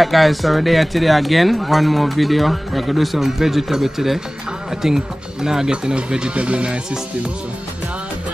Alright guys, so we're there today again. One more video. We're gonna do some vegetable today. I think now I get enough vegetable in our system, so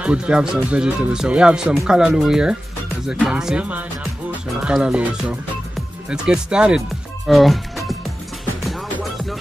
good have some vegetables. So we have some callaloo here, as you can see. Some callaloo, so let's get started. So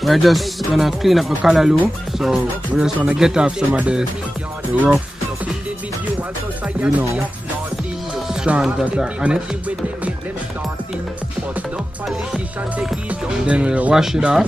we're just gonna clean up the callaloo. So we're just wanna get off some of the, the rough, you know, strands that are on it. Then we'll wash it off.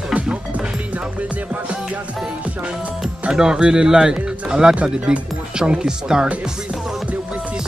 I don't really like a lot of the big chunky starts.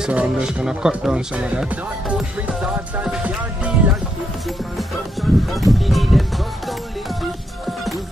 So I'm just gonna cut down some of that.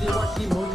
Beer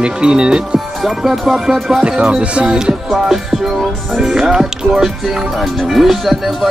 when you when you're cleaning it, take off the seed.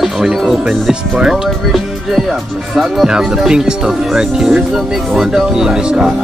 And when you open this part, you have the pink stuff right here. You want to clean this out.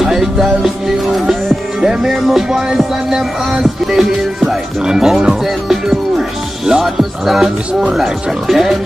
Them hear my voice and them ask the hills like the And then now, mountain dew. Lord, we start this smooth part like as a well. damn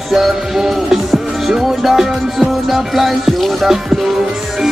move. Shoulda run, shoulda fly, shoulda.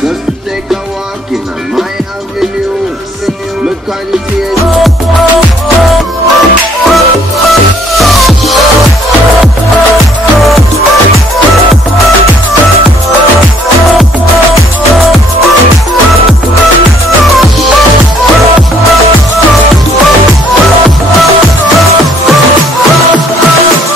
Just take a walk in. Look on the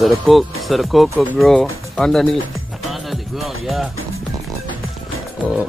So the coke, so the cocoa grow underneath. Under the ground, yeah. Oh,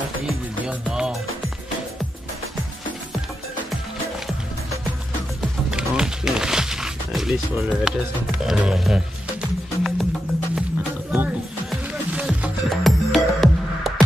This one right there. so.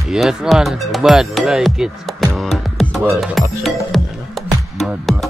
Yes, man. Bad, like it. Yeah, man. It's well for action. You know? Bad,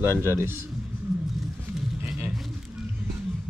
Ganja this.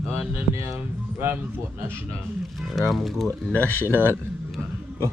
And then um, Ramfort National. Ram Goat National.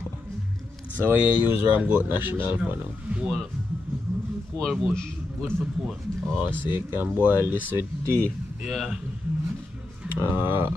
so what you use Ram Goat National for now? Coal. Coal bush. Good for coal. Oh, so you can boil this with tea. Yeah. Uh,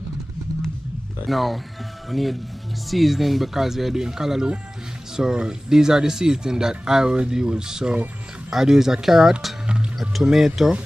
Now we need seasoning because we're doing callaloo. So these are the seasoning that I would use. So I'd use a carrot, a tomato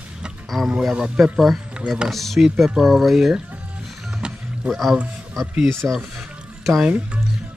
um, we have a pepper. We have a sweet pepper over here. We have a piece of thyme.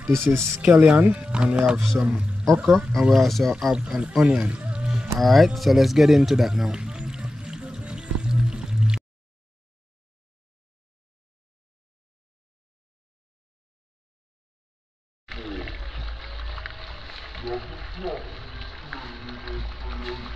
This is scallion and we have some okra and we also have an onion. All right so let's get into that now.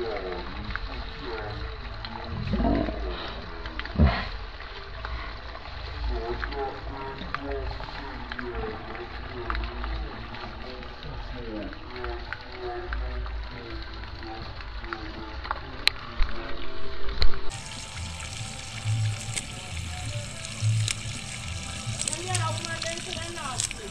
Yeah.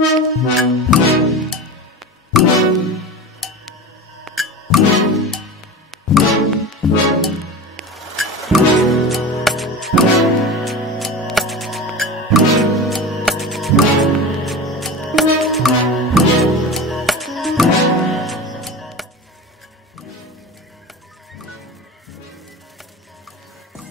Sensada,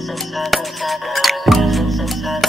sensada, sensada, sensada.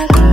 I